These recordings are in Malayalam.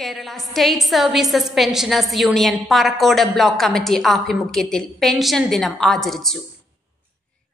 Kerala state services pensioners union Parakode block committee ആഭിമുഖ്യത്തിൽ പെൻഷൻ ദിനം ആചരിച്ചു.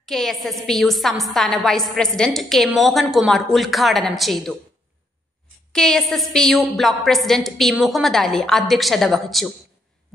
K S S P U സംസ്ഥാന വൈസ് പ്രസിഡന്റ് കെ മോഹൻകുമാർ ഉദ്ഘാടനം ചെയ്തു. K S S P U block president P Muhammad Ali അധ്യക്ഷത വഹിച്ചു.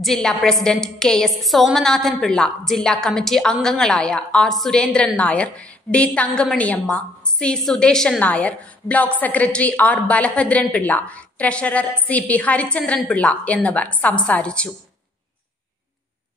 ജില്ലാ president K S Somanathan Pillai ജില്ലാ കമ്മിറ്റി അംഗങ്ങളായ R Surendran Nair D Thankamaniyamma C Sudeshan Nair block secretary R Balabhadran Pillai treasurer C P Harichandran Pillai എന്നിവർ സംസാരിച്ചു.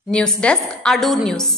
News desk Adoor news.